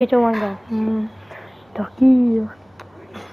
Get your one go. Mm.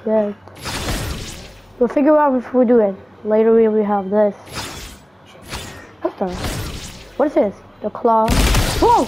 Yes. We'll figure out if we do it. Later we will have this. What the? What is this? The claw. Whoa!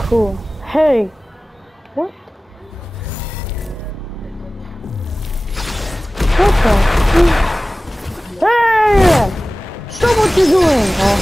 Cool. Hey! What Stop what you're doing! Oh.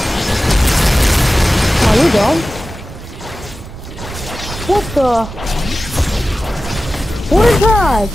Are you dumb? What the? What is that?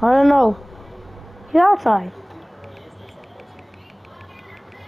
I don't know. Get outside.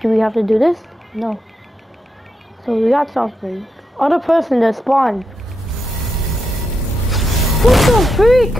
Do we have to do this? No. So we got something. Other person that spawned. What the freak?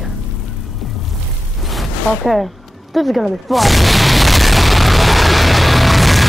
Okay. This is gonna be fun.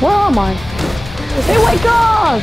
Where am I? Hey, wake up!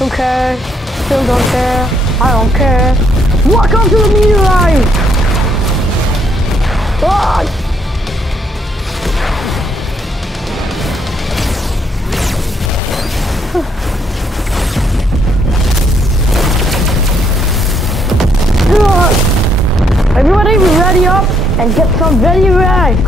Don't care. Still don't care. I don't care. Welcome to the meteorite! Ah! Everybody ready up and get some ready rank.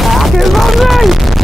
Happy Monday!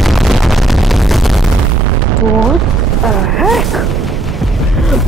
What the heck?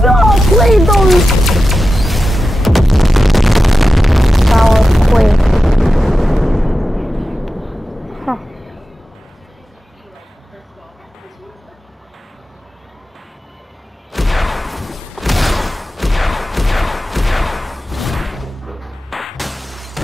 No, please don't! Power quake. Huh.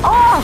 Ah!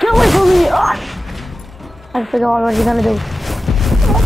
Get away from me! Ah! I forgot what you're gonna do.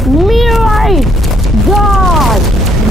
Meteorite! Die!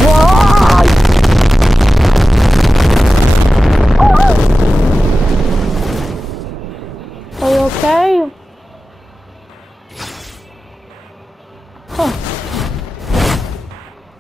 Die! Ah! Are you okay? Huh.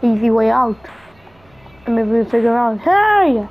Easy way out. Maybe we figure out, hey!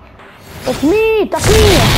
It's me, Taki!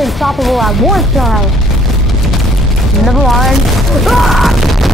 Unstoppable at once now! Never mind. Ah!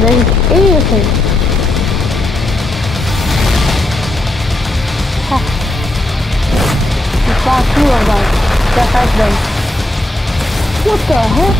There's anything. Huh. You saw two of. That has them. What the heck?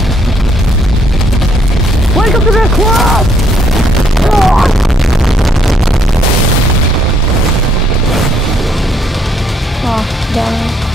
Wake up to the club! Oh! Ah. Oh, ah, damn it.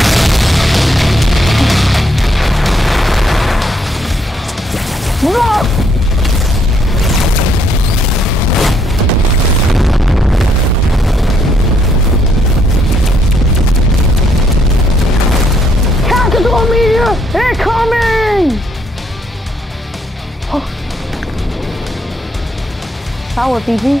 Was easy,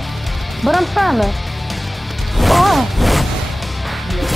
but I'm famous. Oh.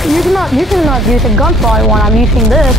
You cannot, you cannot use a gunfire when I'm using this.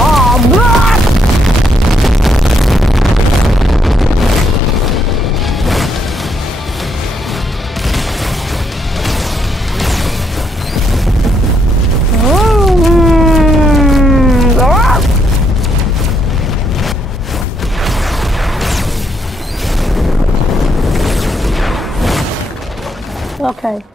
Oh, blah!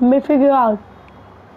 Me figure out.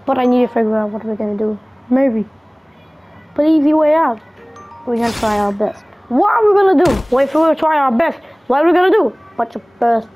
But I need to figure out what we're gonna do. Maybe. But easy way out. We're gonna try our best. What are we gonna do? Wait for we to try our best. What are we gonna do? What's your best?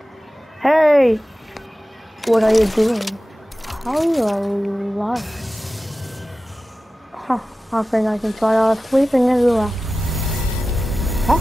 Hey! What are you doing? How are you alive? Huh, I think I can try out sleeping as well. Huh?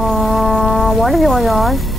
Uh, what is going on?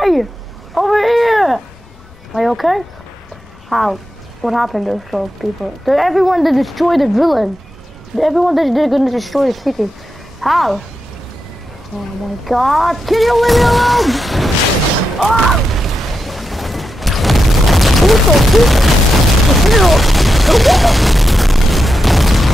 Hey! Over here! Are you okay? How? What happened to those people? They're everyone that destroyed the villain. They're everyone that they're gonna destroy the city. How? Oh my god! Can you leave me alone? Ah! What the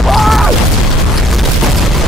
Ah!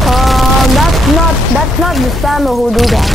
Um, that's not, that's not the spammer who do that.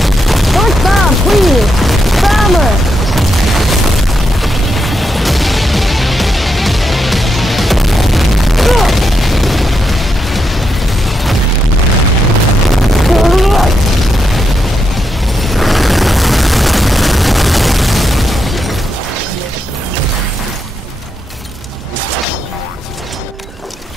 Don't spam, please! Spammer!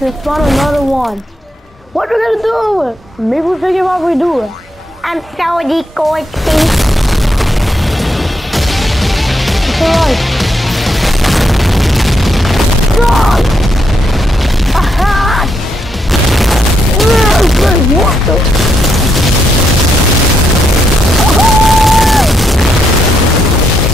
Just spawn another one. What are we gonna do? Maybe we'll figure out what we do. I'm so decoy.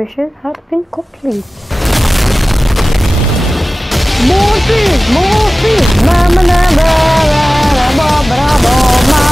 Mission has been complete. More things, more things. Ma ma na ba ba ba ba ba ma.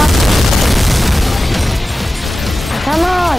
Come on.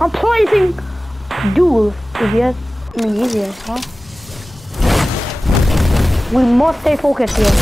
I'm placing duel easier, I mean easier, huh? We must stay focused here.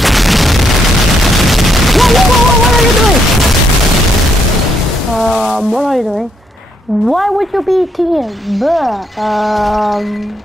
Whoa, whoa, whoa, what are you doing? Um, what are you doing? Why would you be team? Bruh, um,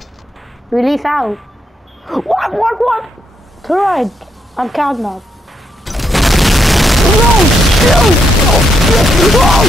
release out. What, what, what? To I'm counting up. No, no, no, no, no.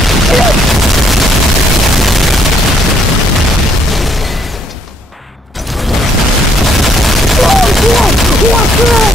What's that?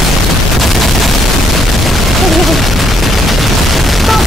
Stop!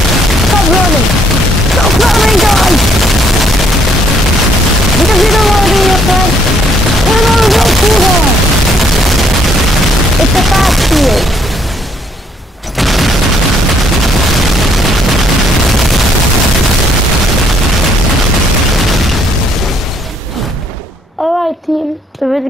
Stop running! Stop running, guys!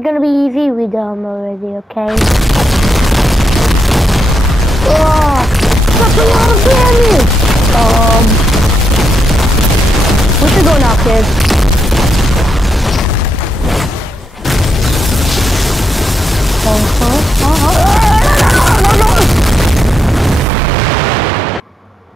It's gonna be easy with them already, okay? Oh, that's a lot of damage! Um, we should go now, kids. Uh-huh, uh-huh.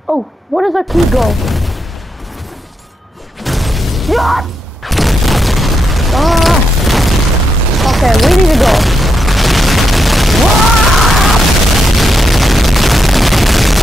Oh, where does that key go? Yeah! Okay, we need to go.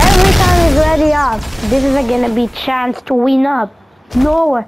Every time he's ready up, this is gonna be chance to win up. No,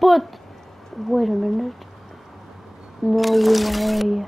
but wait a minute. No way.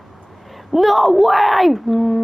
No way! Mm.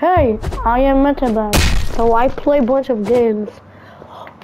Hey, I am Metabad, so I play bunch of games.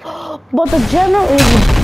But the general is